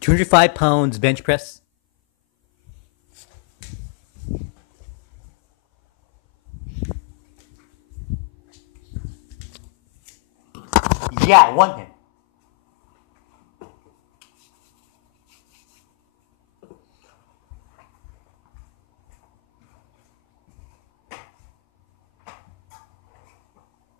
205 pounds bench press. Yeah, one hand.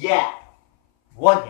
Yeah, one.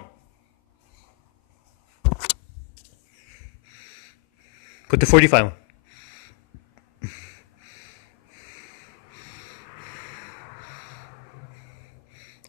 Put the 45 on.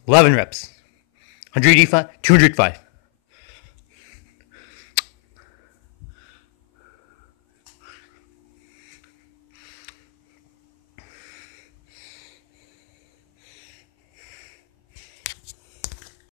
Eleven reps. 185, 205.